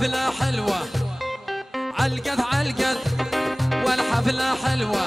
والحفلة حلوة. علقت علقت والحفلة حلوة.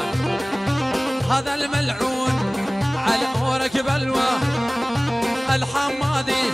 هذا الملعون على أورك بلوى. الحمادي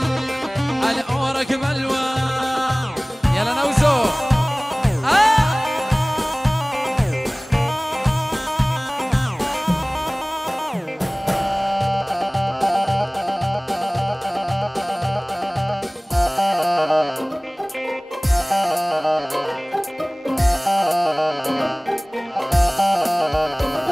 على أورك بلوى. يلا نوزو.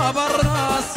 اصحاب الراس.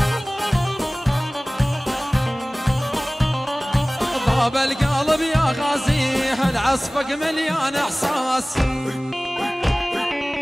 ضاب القلب يا غازي عصفك مليان إحساس.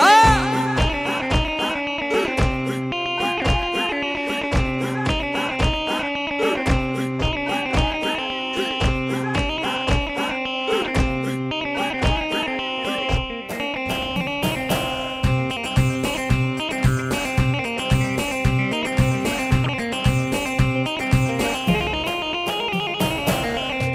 آه!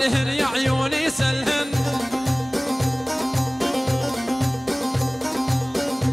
عليهن يا عيوني سلهن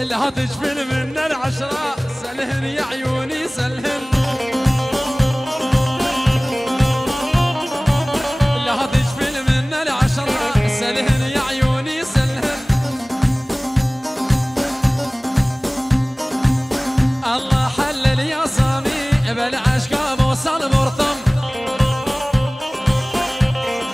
الهضج الهاتج من العشرة سلهن يا عيوني سلهن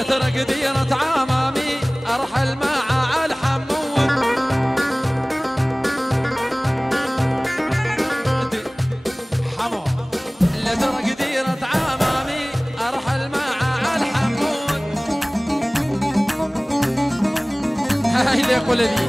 يترك ديرة عمامي؟ أرحل مع الحمود حمو. ديرة عمامي؟ أرحل مع الحمود هاي لي.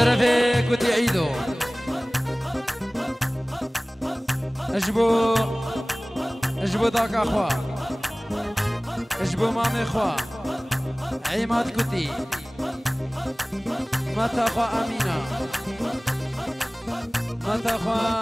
شرفك وتعيدو اجبو اجبو ذاك اخوا اجبو مامي اخوا عيمات كوتي متى اخوا امينه متى اخوا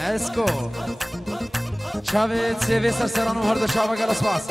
اسكو شافي سيفي سرسرانو هردو شافك الاسباس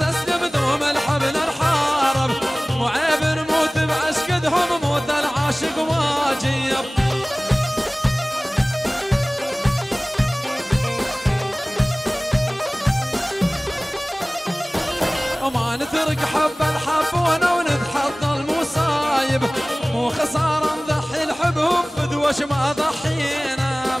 وخسارة نضحي الحبهم بدوش ما ضحينا.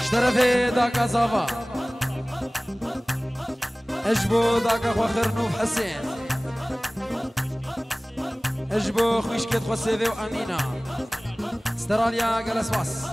اشترى في ذاك صفا. اجبو ذاك أخو خرنوف حسين. اجبو خويش كيت خوسيفي وأمينة. استراليا قال أسواس.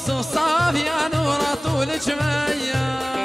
وصوص صافية نورة طول جمية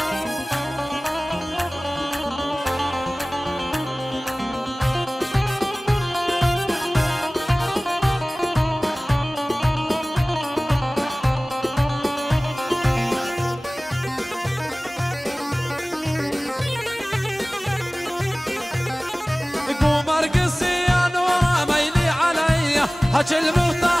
هاج الموطن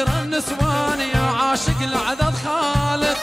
مكر النسوان يا عاشق العدد خالد.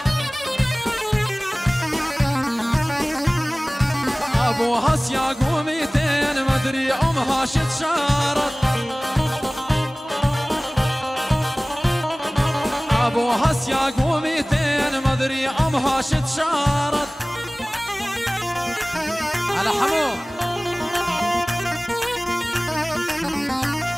ابوها سياق وميتين مدري امها شت شارت ابوها سياق وميتين مدري امها شت شارت على حمو.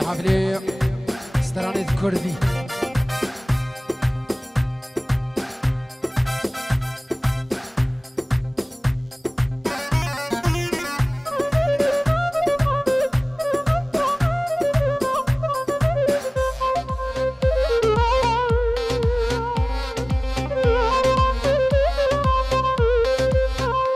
خوازی همش ربی حفلی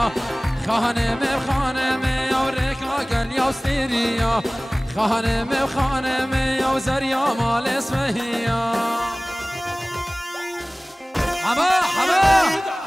استریا خانم خانم یا رکاگل یا می خانم خانم او زریا مال اسمهیا همه همه.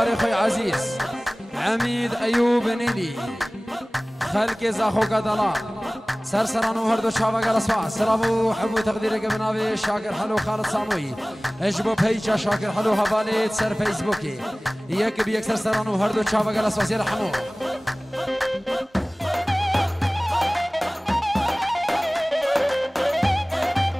جبو هواري خوي عزيز عميد ايوب نيلي خلق زاخو قدلا سرسران و هر دو چاوا گل اسوا سلامو حبو تقدیر گبناوی شاکر حلو خالد ساموی اجبو پیچا شاکر حلو حوالی سر یک بی یک سرسران و هر دو چاوا گل اسوا زیر حمو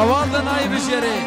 قوال دنای بشیری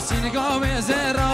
سينقاوي زيرا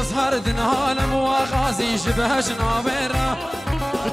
أزهر دنهالم وغازي شبهش نابيرا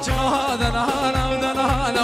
هذا نهالا ودنهالا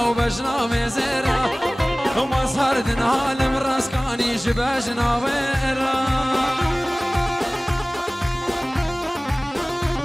وبشنامي زيرا ومزهر دنهالم راسكاني شبهش نابيرا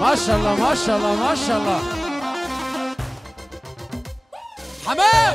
ما شاء الله ما شاء الله ما شاء الله. حمام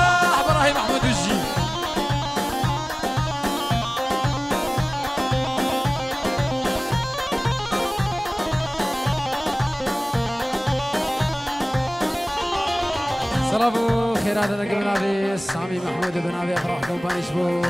صرفوا خيرات بن سامي محمود بن ابي أفراح كومباني شبو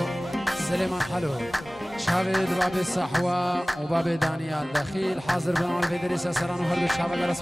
سليمان حلو. شاوید باب صحوا وباب دانيال. دخيل حاضر بن عمر فيدريس سران وهردو شعب جلس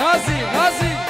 غازي غازي.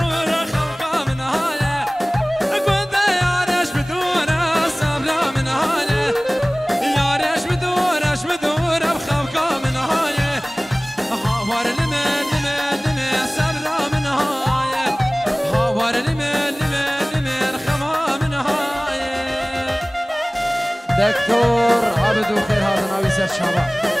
Shabbat.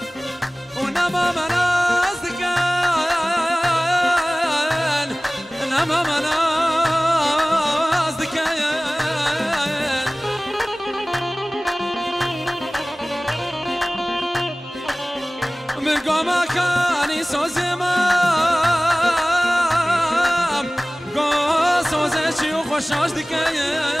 başaş dikeyen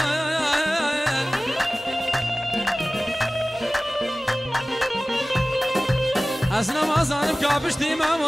Ez namazanım kapıştım amam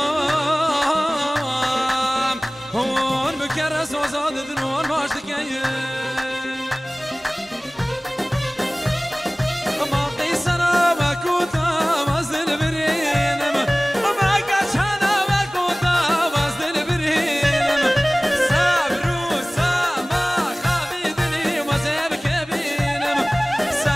Hon bir kere söz adıdın on baş dikeyen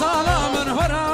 غزالة من ورا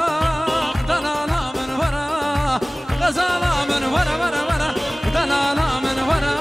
دلالة من ورا غزالة من ورا ورا ورا دلالة من ورا.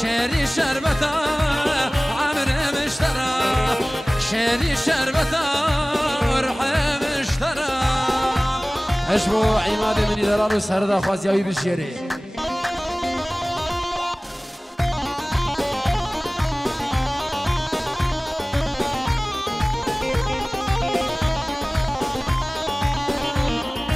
شيري شربتا عمر مشترى. شيري شربتا ورحم مشترى. اشبو عماد من درار وسهر دا خوازياوي بالشيري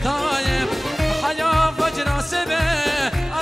متايب. حيا فجر سبه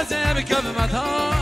أزيب كب متايب.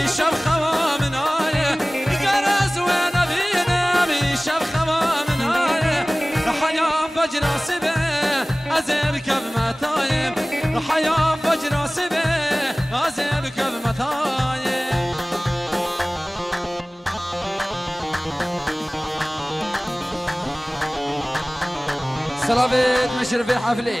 شربت مشربي حفلي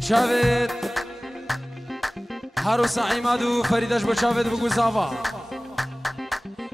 شافت هاروس عماد وفريد اشبه شافت بقول زافا.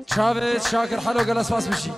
شافت شاكر حلو قال أسفاس بشي.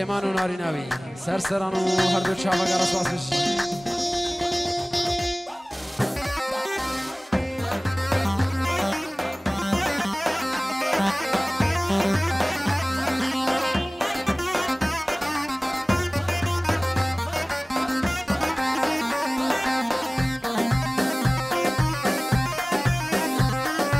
سلیمان و نارینوی سرسران و هر دو چاوگر اساس بشید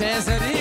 César e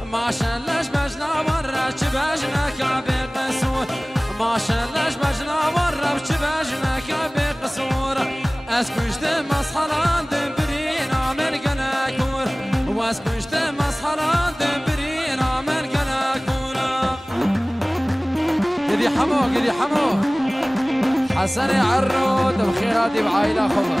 حمو قدي حمو حسن عرود بخيراتي بعائلة خبر.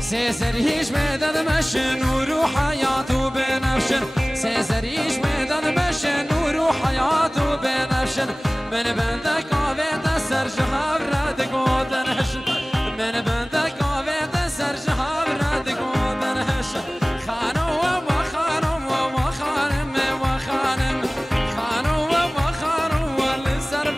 سيسر هيش مدد مشن وروح حياته بنفشن سيسر هيش مدد مشن وروح حياته بنفشن من بندك عبيت السر شهاب ردك ودنهشن من بندك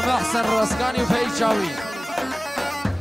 راسكاني وفيشاوي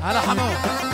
هلا حمو قدي حمو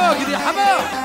قدي حمو زاني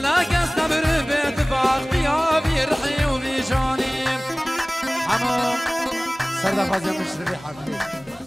ولا قصد باتفاق بيابي رحي وبيجاني حمو سردا فازي مشتري حبيبي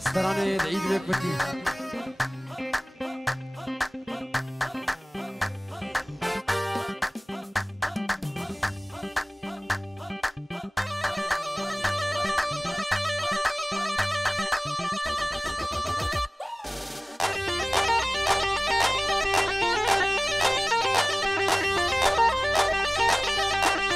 ستراني العيد بيك بتي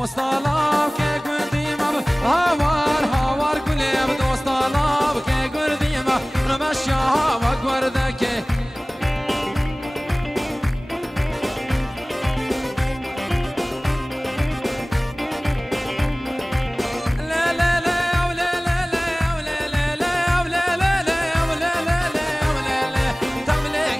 دوستالاو